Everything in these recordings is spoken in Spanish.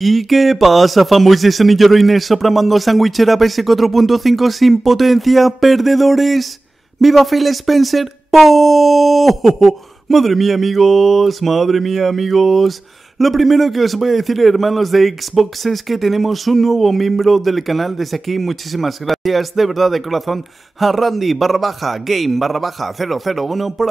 ¿Y qué pasa, famosos y heroines sopramando sandwichera PS 4.5 sin potencia, perdedores? ¡Viva Phil Spencer! ¡Oh! Madre mía, amigos, madre mía, amigos. Lo primero que os voy a decir, hermanos de Xbox, es que tenemos un nuevo miembro del canal. Desde aquí, muchísimas gracias, de verdad, de corazón, a Randy barra baja game barra baja 001 por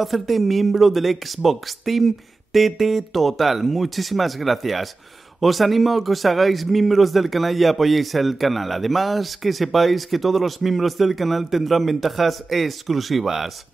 hacerte miembro del Xbox Team TT Total. Muchísimas gracias. Os animo a que os hagáis miembros del canal y apoyéis el canal. Además, que sepáis que todos los miembros del canal tendrán ventajas exclusivas.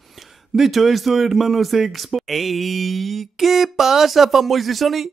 Dicho esto, hermanos de Expo... ¡Ey! ¿Qué pasa, fanboys de Sony?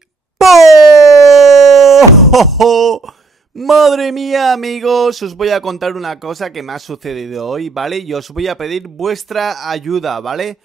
Madre mía, amigos, os voy a contar una cosa que me ha sucedido hoy, ¿vale? Y os voy a pedir vuestra ayuda, ¿vale?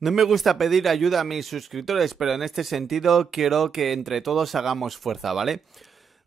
No me gusta pedir ayuda a mis suscriptores, pero en este sentido quiero que entre todos hagamos fuerza, ¿vale?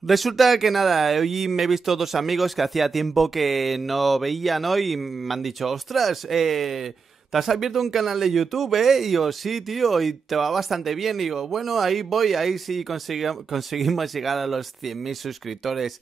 Resulta que nada, hoy me he visto dos amigos que hacía tiempo que no veían hoy y me han dicho, ostras, eh, te has abierto un canal de YouTube, ¿eh? Y yo, sí, tío, y te va bastante bien. Y digo, bueno, ahí voy, ahí sí conseguimos llegar a los 100.000 suscriptores.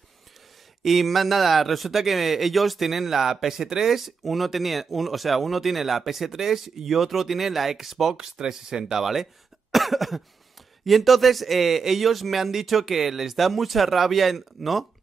Y más nada, resulta que ellos tienen la PS3, uno tenía, o sea, uno tiene la PS3 y otro tiene la Xbox 360, ¿vale? y entonces eh, ellos me han dicho que les da mucha rabia, ¿no?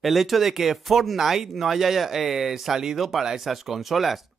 El hecho de que Fortnite no haya eh, salido para esas consolas.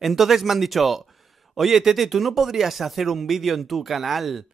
Entonces me han dicho, oye Tete, ¿tú no podrías hacer un vídeo en tu canal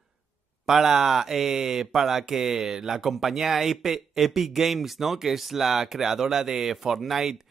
para, eh, para que la compañía Epic Games, ¿no? Que es la creadora de Fortnite,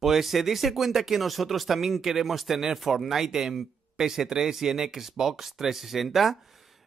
pues se diese cuenta que nosotros también queremos tener Fortnite en PS3 y en Xbox 360.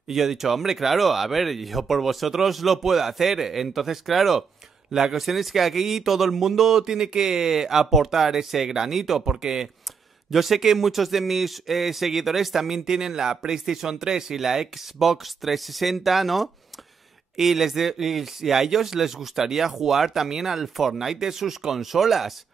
Y yo he dicho, hombre, claro, a ver, yo por vosotros lo puedo hacer. Entonces, claro, la cuestión es que aquí todo el mundo tiene que aportar ese granito, porque yo sé que muchos de mis eh, seguidores también tienen la PlayStation 3 y la Xbox 360, ¿no? Y, y a ellos les gustaría jugar también al Fortnite de sus consolas.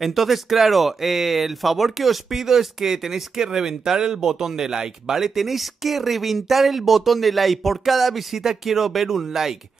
Entonces, claro, eh, el favor que os pido es que tenéis que reventar el botón de like, ¿vale? Tenéis que reventar el botón de like. Por cada visita quiero ver un like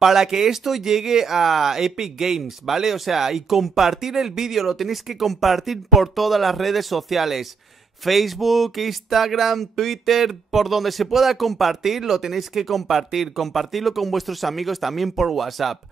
para que esto llegue a Epic Games, ¿vale? O sea, y compartir el vídeo, lo tenéis que compartir por todas las redes sociales. Facebook, Instagram, Twitter, por donde se pueda compartir, lo tenéis que compartir. Compartirlo con vuestros amigos también por WhatsApp.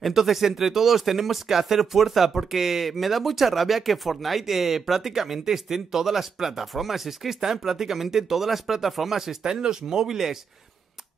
Entonces, entre todos tenemos que hacer fuerza porque me da mucha rabia que Fortnite eh, prácticamente esté en todas las plataformas. Es que está en prácticamente todas las plataformas, está en los móviles,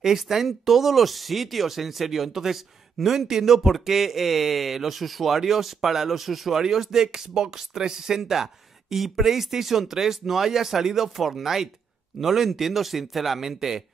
está en todos los sitios, en serio. Entonces, no entiendo por qué eh, los usuarios, para los usuarios de Xbox 360 y PlayStation 3 no haya salido Fortnite. No lo entiendo sinceramente.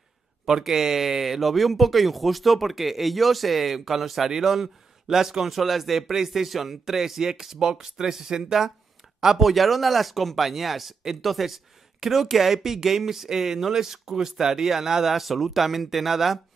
Porque lo veo un poco injusto porque ellos eh, cuando salieron las consolas de PlayStation 3 y Xbox 360 apoyaron a las compañías. Entonces, creo que a Epic Games eh, no les costaría nada, absolutamente nada,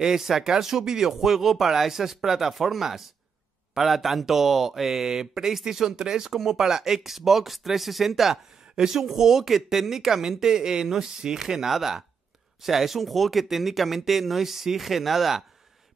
eh, sacar su videojuego para esas plataformas. Para tanto eh, PlayStation 3 como para Xbox 360. Es un juego que técnicamente no exige nada. O sea, es un juego que técnicamente no exige nada.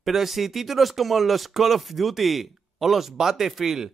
Pero si títulos como los Call of Duty o los Battlefield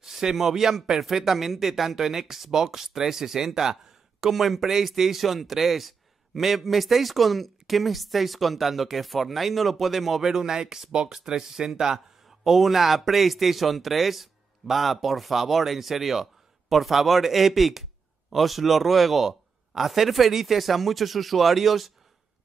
se movían perfectamente tanto en Xbox 360 como en PlayStation 3. ¿Me, estáis con... ¿Qué me estáis contando? ¿Que Fortnite no lo puede mover una Xbox 360 o una PlayStation 3? Va, por favor, en serio. Por favor, Epic, os lo ruego. Hacer felices a muchos usuarios,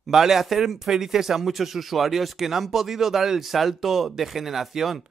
¿vale? Hacer felices a muchos usuarios que no han podido dar el salto de generación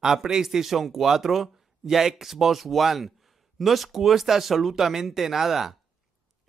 a PlayStation 4 y a Xbox One. No os cuesta absolutamente nada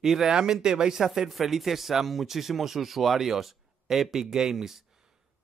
y realmente vais a hacer felices a muchísimos usuarios Epic Games.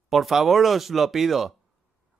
Por favor os lo pido.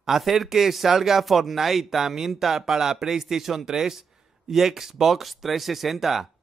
Hacer que salga Fortnite también para PlayStation 3 y Xbox 360.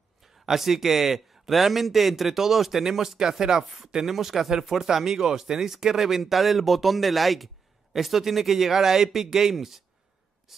Así que realmente entre todos tenemos que hacer tenemos que hacer fuerza, amigos. Tenéis que reventar el botón de like. Esto tiene que llegar a Epic Games.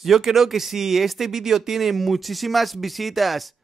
Yo creo que si este vídeo tiene muchísimas visitas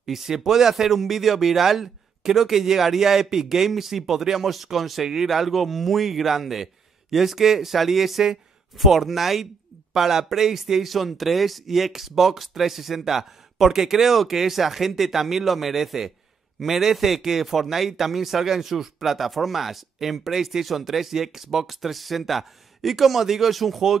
y se puede hacer un vídeo viral, creo que llegaría a Epic Games y podríamos conseguir algo muy grande. Y es que saliese Fortnite para PlayStation 3 y Xbox 360. Porque creo que esa gente también lo merece. Merece que Fortnite también salga en sus plataformas, en PlayStation 3 y Xbox 360. Y como digo, es un juego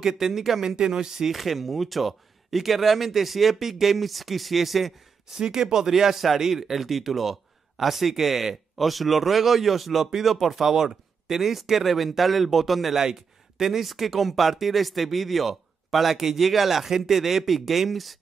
que técnicamente no exige mucho. Y que realmente si Epic Games quisiese, sí que podría salir el título. Así que os lo ruego y os lo pido por favor. Tenéis que reventar el botón de like. Tenéis que compartir este vídeo para que llegue a la gente de Epic Games.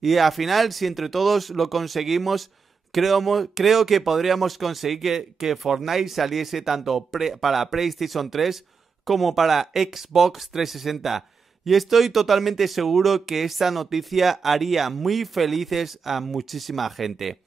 Y al final, si entre todos lo conseguimos, creo, que podríamos conseguir que, que Fortnite saliese tanto para PlayStation 3 como para Xbox 360. Y estoy totalmente seguro que esta noticia haría muy felices a muchísima gente.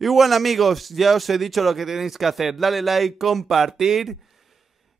Y bueno amigos, ya os he dicho lo que tenéis que hacer. Dale like, compartir.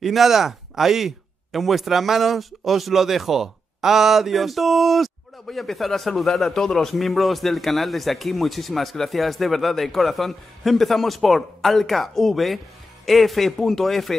Y nada, ahí, en vuestras manos, os lo dejo. Adiós. Ahora voy a empezar a saludar a todos los miembros del canal desde aquí. Muchísimas gracias, de verdad, de corazón. Empezamos por.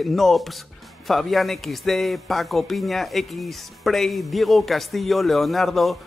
Nobs, Fabián XD, Paco Piña, X Prey, Diego Castillo, Leonardo,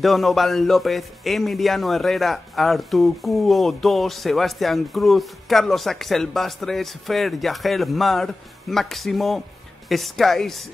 Donovan López, Emiliano Herrera, Artucuo 2, Sebastián Cruz, Carlos Axel Bastres, Fer Yagel Mar, Máximo, Skies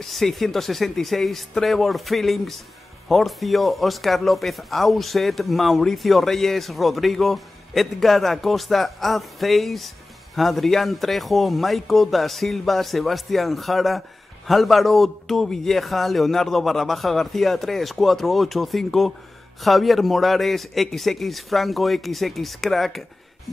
666, Trevor Phillips, Horcio, Oscar López Auset, Mauricio Reyes, Rodrigo, Edgar Acosta, Aceis, Adrián Trejo, Maico da Silva, Sebastián Jara, Álvaro Tuvilleja, Leonardo Barrabaja García 3485, Javier Morales, XX Franco XX Crack,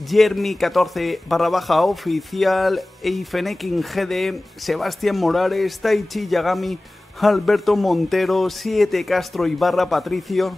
Jeremy 14 Barrabaja Oficial, Eifenekin GD, Sebastián Morales, Taichi Yagami, Alberto Montero, 7 Castro Ibarra Patricio,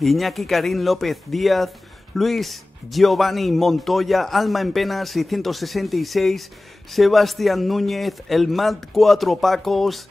Iñaki Karim López Díaz, Luis Giovanni Montoya, Alma en Pena 666, Sebastián Núñez, El Mat 4 Pacos,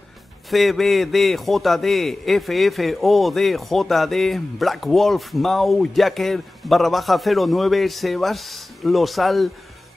CBDJD, FFODJD, Black Wolf, Mau, Jacker, barra baja 09, Sebas Losal,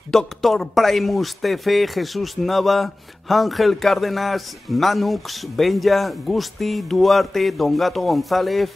Doctor Primus TF, Jesús Nava, Ángel Cárdenas, Manux, Benja, Gusti, Duarte, Don Gato González,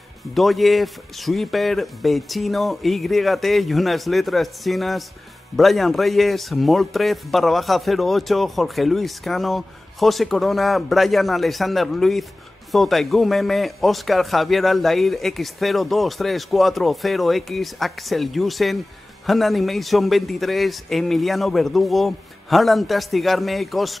Doyev, Sweeper, Bechino, YT y unas letras chinas, Brian Reyes, Moltrez, barra baja 08, Jorge Luis Cano, José Corona, Brian Alexander Luis, Zotaigumeme, Oscar Javier Aldair, X02340X, Axel Yusen, Han Animation 23, Emiliano Verdugo, Alan Tastigarme, Cos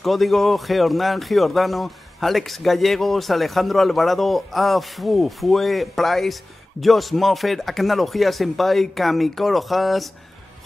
Código, Geornan Giordano, Alex Gallegos, Alejandro Alvarado, Afu Fue, Price, Josh Moffett, Acnología Senpai, Kamikoro Haas,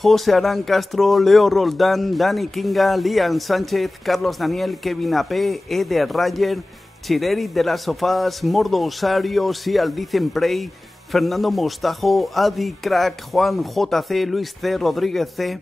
José Arán Castro, Leo Roldán, Dani Kinga, Lian Sánchez, Carlos Daniel, Kevin AP, Eder Rayer, Chireri de las Sofás, Mordo Osario, Sial Dicen Prey, Fernando Mostajo, Adi Crack, Juan JC, Luis C, Rodríguez C,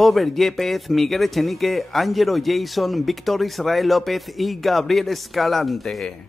Hover Yepez, Miguel Echenique, Angelo Jason, Víctor Israel López y Gabriel Escalante.